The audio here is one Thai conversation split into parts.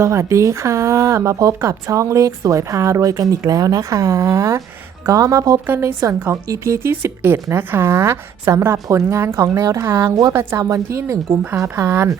สวัสดีค่ะ มาพบกับช่องเลขสวยพารวยกันอีกแล้วนะคะ ก็มาพบกันในส่วนของ EP ที่ 11 นะคะสำหรับผลงานของแนวทางงวดประจำวันที่ 1 กุมภาพันธ์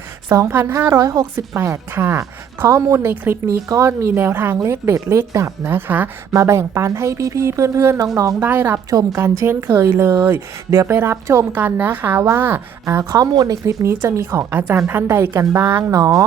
2568 ค่ะ ข้อมูลในคลิปนี้ก็มีแนวทางเลขเด็ดเลขดับนะคะ มาแบ่งปันให้พี่ๆเพื่อนๆน้องๆ ได้รับชมกันเช่นเคยเลย เดี๋ยวไปรับชมกันนะคะว่าอ่าข้อมูลในคลิปนี้จะมีของอาจารย์ท่านใดกันบ้างเนาะ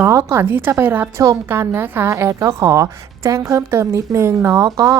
ก็ก่อนที่จะไปรับชมกันนะคะ แอดก็ขอแจ้งเพิ่มเติมนิดนึงเนาะก็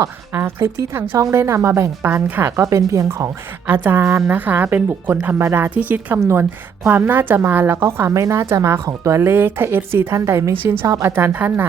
คลิปที่ทางช่องได้นำมาแบ่งปันค่ะ ก็เป็นเพียงของอาจารย์นะคะ เป็นบุคคลธรรมดาที่คิดคำนวณ ความน่าจะมาแล้วก็ความไม่น่าจะมาของตัวเลขถ้า FC ท่านใดไม่ชื่นชอบอาจารย์ท่านไหน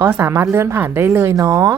ก็สามารถเลื่อนผ่านได้เลยเนาะ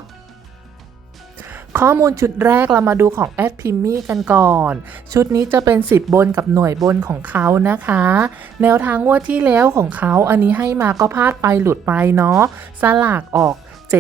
ข้อมูลชุดแรกเรามาดูของแอดพิมมี่กันก่อน ชุดนี้จะเป็น 10 บนกับหน่วยบนของเขานะคะ แนวทางงวดที่แล้วของเขาอันนี้ให้มาก็พลาดไปหลุดไปเนาะสลากออก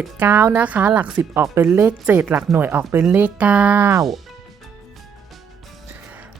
79 นะคะ หลัก 10 ออกเป็นเลข 7 หลักหน่วยออกเป็นเลข 9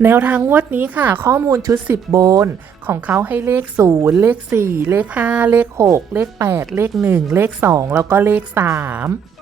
แนวทางงวดนี้ค่ะ ข้อมูลชุด 10บน ของเขาให้เลข 0 เลข 4 เลข 5 เลข 6 เลข 8 เลข 1 เลข 2 แล้วก็เลข 3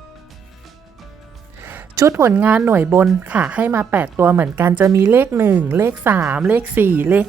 ชุดผลงานหน่วยบนค่ะ ให้มา 8 ตัวเหมือนกันจะมีเลข 1 เลข 3 เลข 4 เลข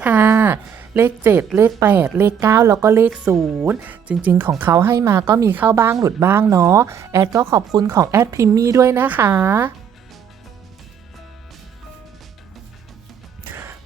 5 เลข 7 เลข 8 เลข 9 แล้วก็เลข 0 จริงๆ ของเขาให้มาก็มีเข้าบ้างหลุดบ้างเนาะแอดก็ขอบคุณของแอดพิมมี่ด้วยนะคะ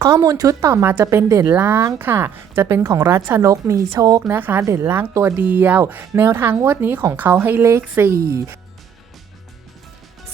ข้อมูลชุดต่อมาจะเป็นเด่นล่างค่ะ จะเป็นของรัชนกมีโชคนะคะ เด่นล่างตัวเดียว แนวทางงวดนี้ของเขาให้เลข 4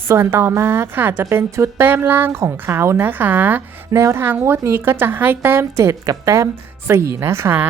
ส่วนต่อมาค่ะจะเป็นชุดแต้มล่างของเขานะคะ แนวทางงวดนี้ก็จะให้แต้ม 7 กับแต้ม 4 นะคะ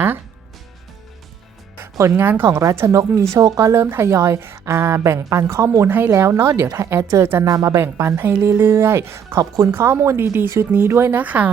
ผลงานของรัชนกมีโชคก็เริ่มทยอยอแบ่งปันข้อมูลให้แล้วเนาะเดี๋ยวถ้าแอดเจอจะนำมาแบ่งปันให้เรื่อยๆ ขอบคุณข้อมูลดีๆ ชุดนี้ด้วยนะคะ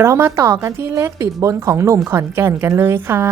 เรามาต่อกันที่เลขติดบนของหนุ่มขอนแก่นกันเลยค่ะ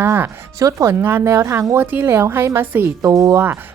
ชุดผลงานแนวทางงวดที่แล้วให้มา 4 ตัว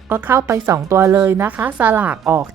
ก็เข้าไป 2 ตัวเลยนะคะ สลากออก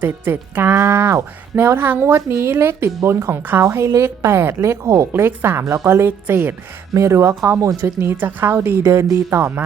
779 แนวทางงวดนี้เลขติดบนของเขาให้เลข 8 เลข 6 เลข 3 แล้วก็เลข 7 ไม่รู้ว่าข้อมูลชุดนี้จะเข้าดีเดินดีต่อไหม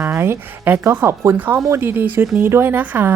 แอดก็ขอบคุณข้อมูลดีๆ ชุดนี้ด้วยนะคะ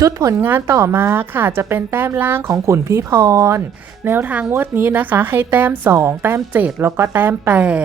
ชุดผลงานต่อมาค่ะจะเป็นแต้มล่างของขุนพี่พร แนวทางงวดนี้นะคะ ให้แต้ม 2 แต้ม 7 แล้วก็แต้ม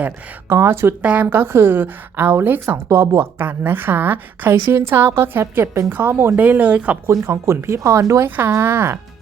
8 ก็ชุดแต้มก็คือเอาเลข 2 ตัวบวกกันนะคะ ใครชื่นชอบก็แคปเก็บเป็นข้อมูลได้เลย ขอบคุณของขุนพี่พรด้วยค่ะ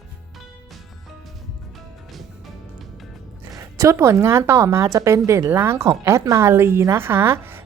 ชุดผลงานต่อมาจะเป็นเด่นล่างของแอดมาลีนะคะ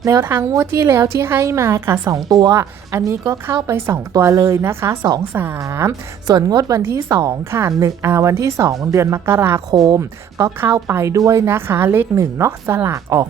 แนวทางงวดที่แล้วที่ให้มาค่ะ 2 ตัว อันนี้ก็เข้าไป 2 ตัวเลยนะคะ 2 3 ส่วนงวดวันที่ 2 ค่ะ1อ่าวันที่ 2 เดือนมกราคม ก็เข้าไปด้วยนะคะ เลข1เนาะสลากออก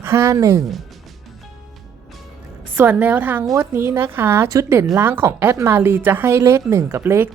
51ส่วนแนวทางงวดนี้นะคะ ชุดเด่นล่างของแอดมาลีจะให้เลข 1 กับเลข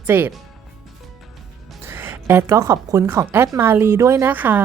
7 แอดก็ขอบคุณของแอดมาลีด้วยนะคะ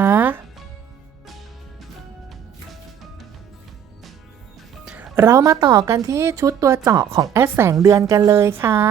เรามาต่อกันที่ชุดตัวเจาะของแอดแสงเดือนกันเลยค่ะ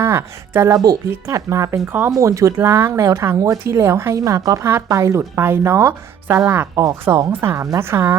จะระบุพิกัดมาเป็นข้อมูลชุดล่างแนวทางงวดที่แล้วให้มาก็พลาดไปหลุดไปเนาะสลากออก 2-3 นะคะ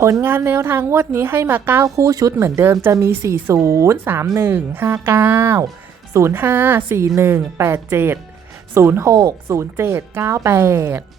ผลงานแนวทางงวดนี้ให้มา 9 คู่ชุดเหมือนเดิมจะมี 40 31 59 05 41 87 06 07 98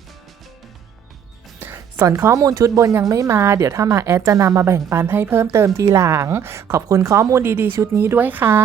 ส่วนข้อมูลชุดบนยังไม่มา เดี๋ยวถ้ามาแอดจะนำมาแบ่งปันให้เพิ่มเติมทีหลัง ขอบคุณข้อมูลดีๆ ชุดนี้ด้วยค่ะ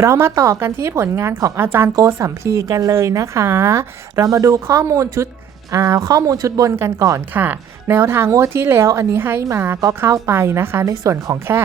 เรามาต่อกันที่ผลงานของอาจารย์โกสัมพีกันเลยนะคะ เรามาดูข้อมูลชุด อาข้อมูลชุดบนกันก่อนค่ะ แนวทางงวดที่แล้วอันนี้ให้มาก็เข้าไปนะคะ ในส่วนของแค่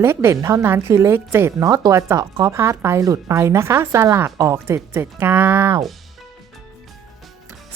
เลขเด่นเท่านั้นคือเลข 7 เนาะตัวเจาะก็พลาดไปหลุดไปนะคะ สลากออก 779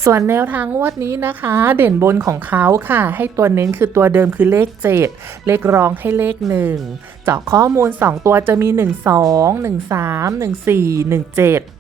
ส่วนแนวทางงวดนี้นะคะ เด่นบนของเขาค่ะ ให้ตัวเน้นคือตัวเดิมคือเลข 7 เลขรองให้เลข 1 เจาะข้อมูล 2 ตัวจะมี 1 2 1 3 1 4 1 7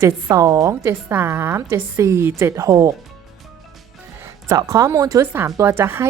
72 73 74 76 เจาะข้อมูลชุด 3 ตัวจะให้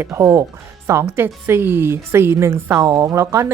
476 274 412 แล้วก็ 176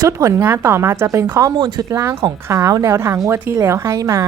ชุดผลงานต่อมาจะเป็นข้อมูลชุดล่างของเขาแนวทางงวดที่แล้วให้มา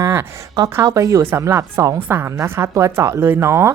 ก็เข้าไปอยู่สำหรับ 2-3 นะคะ ตัวเจาะเลยเนาะ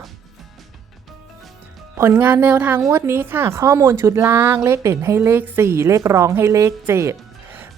ผลงานแนวทางงวดนี้ค่ะ ข้อมูลชุดล่างเลขเด่นให้เลข 4 เลขร้องให้เลข 7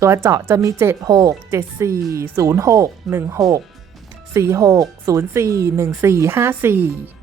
ตัวเจาะจะมี 76 74 06 16 46 04 14 54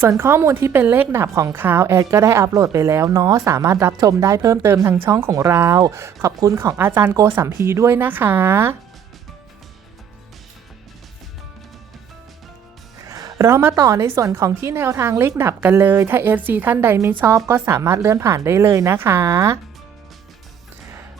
ส่วนข้อมูลที่เป็นเลขดับของเขาแอดก็ได้อัปโหลดไปแล้วเนาะสามารถรับชมได้เพิ่มเติมทางช่องของเรา ขอบคุณของอาจารย์โกสัมพีด้วยนะคะเรามาต่อในส่วนของที่แนวทางเลขดับกันเลย ถ้า FC ท่านใดไม่ชอบก็สามารถเลื่อนผ่านได้เลยนะคะ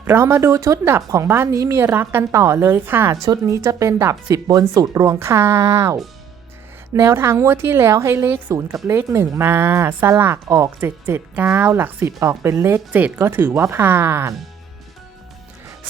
เรามาดูชุดดับของบ้านนี้มีรักกันต่อเลยค่ะ ชุดนี้จะเป็นดับ 10 บนสูตรรวงข้าว แนวทางงวดที่แล้วให้เลข 0 กับเลข 1 มา สลากออก 779 หลัก 10 ออกเป็นเลข 7 ก็ถือว่าผ่าน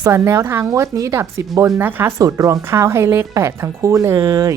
ส่วนแนวทางงวดนี้ดับ 10 บนนะคะ สูตรรวงข้าวให้เลข 8 ทั้งคู่เลย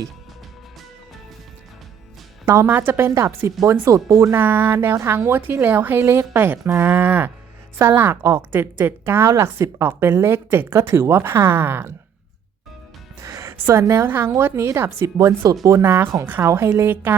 ต่อมาจะเป็นดับ 10 บนสูตรปูนา แนวทางงวดที่แล้วให้เลข 8 มา สลากออก 779 หลัก 10 ออกเป็นเลข 7 ก็ถือว่าผ่าน ส่วนแนวทางงวดนี้ดับ 10 บนสูตรปูนาของเขาให้เลข 9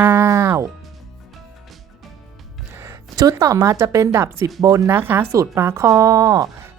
ชุดต่อมาจะเป็นดับ 10 บนนะคะ สูตรปลาข้อ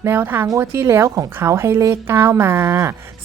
แนวทางงวดที่แล้วของเขาให้เลข 9 มา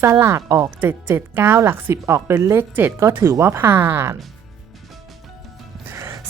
สลากออก 779 หลัก 10 ออกเป็นเลข 7 ก็ถือว่าผ่าน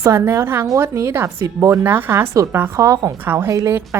ส่วนแนวทางงวดนี้ดับ 10 บนนะคะ สูตรปลาข้อของเขาให้เลข 8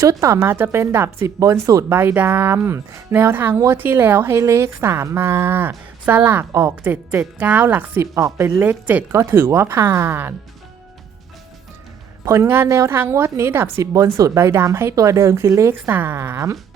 ชุดต่อมาจะเป็นดับ 10 บนสูตรใบดำ แนวทางงวดที่แล้วให้เลข 3 มา สลากออก 779 หลัก 10 ออกเป็นเลข 7 ก็ถือว่าผ่าน ผลงานแนวทางงวดนี้ดับ 10 บนสูตรใบดำให้ตัวเดิมคือเลข 3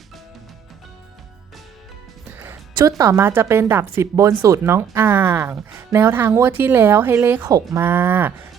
ชุดต่อมาจะเป็นดับ 10 บนสูตรน้องอ่าง แนวทางงวดที่แล้วให้เลข 6 มา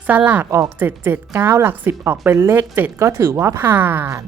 สลากออก 779 หลัก 10 ออกเป็นเลข 7 ก็ถือว่าผ่าน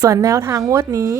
ส่วนแนวทางงวดนี้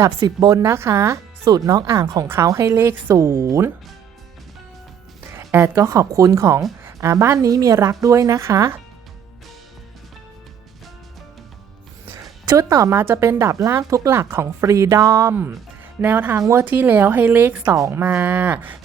ดับ 10 บนนะคะ สูตรน้องอ่างของเขาให้เลข 0 แอดก็ขอบคุณของอบ้านนี้มีรักด้วยนะคะ ชุดต่อมาจะเป็นดับล่างทุกหลักของฟรีดอมแนวทางงวดที่แล้วให้เลข 2 มา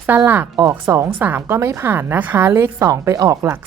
สลากออก 2 3 ก็ไม่ผ่านนะคะ เลข 2 ไปออกหลัก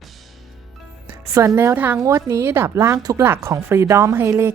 10 ส่วนแนวทางงวดนี้ดับล่างทุกหลักของฟรีดอมให้เลข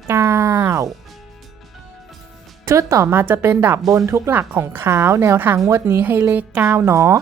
9 ชุดต่อมาจะเป็นดับบนทุกหลักของเขาแนวทางงวดนี้ให้เลข 9 เนาะ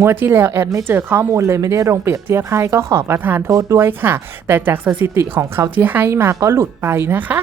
งวดที่แล้วแอดไม่เจอข้อมูลเลยไม่ได้ลงเปรียบเทียบให้ก็ขอประทานโทษด้วยค่ะ แต่จากสถิติของเขาที่ให้มาก็หลุดไปนะคะ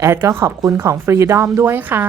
แอดก็ขอบคุณของฟรีดอมด้วยค่ะ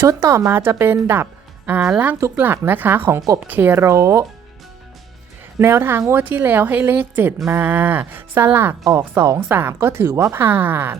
ชุดต่อมาจะเป็นดับอ่าล่างทุกหลักนะคะของกบเคโร แนวทางงวดที่แล้วให้เลข 7 มา สลากออก 2 3 ก็ถือว่าผ่าน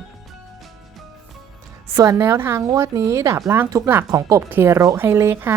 ส่วนแนวทางงวดนี้ดับล่างทุกหลักของกบเคโรให้เลข 5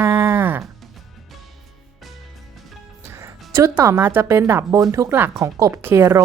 ชุดต่อมาจะเป็นดับบนทุกหลักของกบเคโร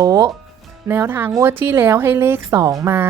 แนวทางงวดที่แล้วให้เลข 2 มา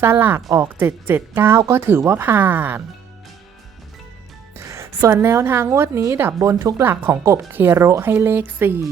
สลากออก 779 ก็ถือว่าผ่าน ส่วนแนวทางงวดนี้ดับบนทุกหลักของกบเคโรให้เลข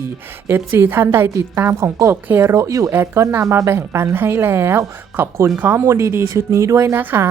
4 FC ท่านใดติดตามของกบเคโรอยู่แอดก็นำมาแบ่งปันให้แล้ว ขอบคุณข้อมูลดีๆ ชุดนี้ด้วยนะคะ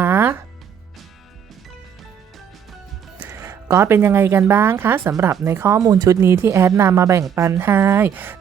ก็เป็นยังไงกันบ้างคะสำหรับในข้อมูลชุดนี้ที่แอดนำมาแบ่งปันให้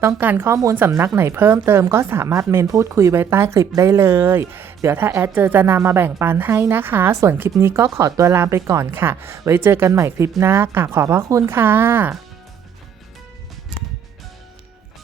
ต้องการข้อมูลสำนักไหนเพิ่มเติมก็สามารถเมนพูดคุยไว้ใต้คลิปได้เลย เดี๋ยวถ้าแอดเจอจะนำมาแบ่งปันให้นะคะ ส่วนคลิปนี้ก็ขอตัวลาไปก่อนค่ะ ไว้เจอกันใหม่คลิปหน้ากราบขอบพระคุณค่ะ